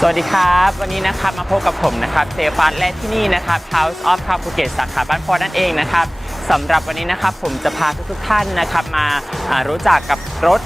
สวัสดีครับ วันนี้นะครับมาพบกับผมนะครับเซฟัสและที่นี่นะครับ House of c a p u k e t สาขาบ้านพอนั่นเองนะครับสำหรับวันนี้นะครับผมจะพาทุกๆท่านนะครับมาอ่ารู้จักกับรถ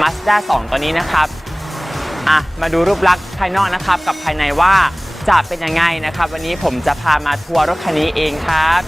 Mazda 2 ตัวนี้นะครับอะมาดูรูปลักษณ์ภายนอกนะครับกับภายในว่าจะเป็นยังไงนะครับ วันนี้ผมจะพามาทัวร์รถคันนี้เองครับ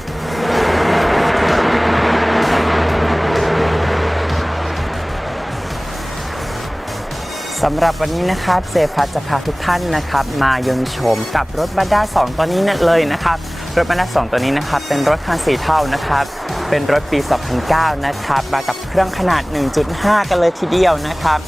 สำหรับวันนี้นะครับเซฟัสจะพาทุกท่านนะครับมายนต์โฉมกับรถบันด้า2ตัวนี้นั่นเลยนะครับรถบันด้า2ตัวนี้นะครับเป็นรถคันสีเทานะครับเป็นรถปี 2009 นะครับมากับเครื่องขนาด 1.5 กันเลยทีเดียวนะครับ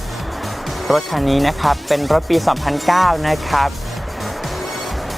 รถคันนี้นะครับเป็นรถปี 2009 นะครับ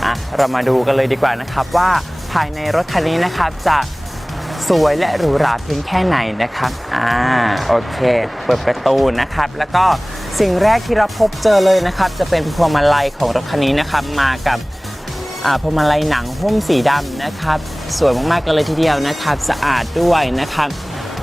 อะเรามาดูกันเลยดีกว่านะครับว่าภายในรถคันนี้นะครับจะสวยและหรูหราเพียงแค่ไหนนะครับอ่าโอเค เปิดประตูนะครับแล้วก็ สิ่งแรกที่เราพบเจอเลยนะครับ จะเป็นพวงมาลัยของรถคันนี้นะครับ มากับพวงมาลัยหนังหุ้มสีดำนะครับ สวยมากๆกันเลยทีเดียวนะครับ สะอาดด้วยนะครับ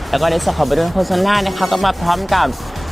แล้วก็ในส่วนของบริเวณโคโซน่านะครับก็มาพร้อมกับ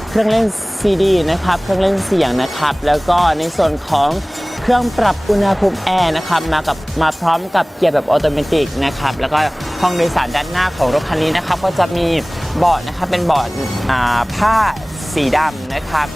เครื่องเล่นซีดีนะครับ เครื่องเล่นเสียงนะครับ แล้วก็ในส่วนของเครื่องปรับอุณหภูมิแอร์นะครับมากับมาพร้อมกับเกียร์แบบออโตเมติกนะครับแล้วก็ห้องโดยสารด้านหน้าของรถคันนี้นะครับ ก็จะมีเบาะนะครับเป็นเบาะผ้า สีดำนะครับ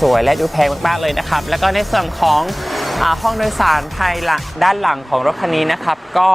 สวยและดูแพงมากๆเลยนะครับ แล้วก็ในส่วนของอห้องโดยสารภายหลังด้านหลังของรถคันนี้นะครับ ก็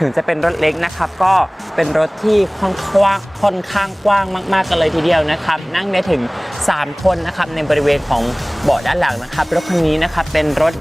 ถึงจะเป็นรถเล็กนะครับ ก็เป็นรถที่ค่อนข้างค่อนข้างกว้างมาก ๆ กันเลยทีเดียวนะครับ นั่งได้ถึง 3 คนนะครับในบริเวณของเบาะด้านหลังนะครับรถคันนี้นะครับเป็นรถ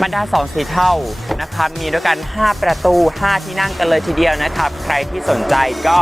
มาด้า2สีเท่านะครับมีด้วยกัน 5 ประตู 5 ที่นั่งกันเลยทีเดียวนะครับ ใครที่สนใจก็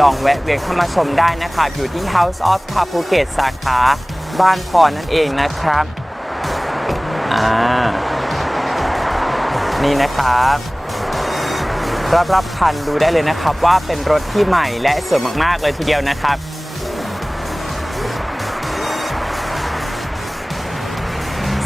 ลองแวะเวียนเข้ามาชมได้นะครับ อยู่ที่ House of Car Phuket สาขาบ้านพรนั่นเองนะครับอ่านี่นะครับรอบๆคันดูได้เลยนะครับว่าเป็นรถที่ใหม่และสวยมากๆเลยทีเดียวนะครับ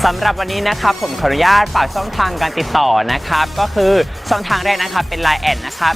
สำหรับวันนี้นะครับผมขออนุญาตฝากช่องทางการติดต่อนะครับ ก็คือช่องทางแรกนะครับเป็น Line แอดนะครับ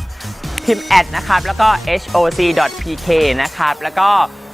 พิมพ์แอดนะครับแล้วก็ hoc.pk นะครับแล้วก็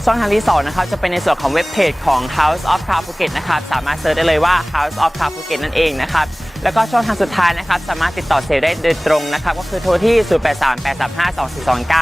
ช่องทางที่2นะครับจะเป็นในส่วนของเว็บเพจของ House of Car Phuket นะครับสามารถเซิร์ชได้เลยว่า House of Car Phuket นั่นเองนะครับแล้วก็ช่องทางสุดท้ายนะครับสามารถติดต่อเซลได้โดยตรงนะครับก็คือโทรที่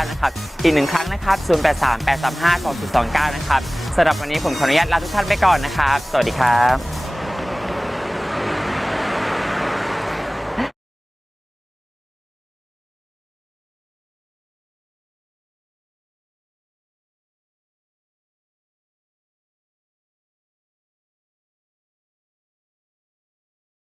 0838352429 นะครับอีกหนึ่งครั้งนะครับ 0838352429 นะครับสำหรับวันนี้ผมขออนุญาตลาทุกท่านไปก่อนนะครับ สวัสดีครับ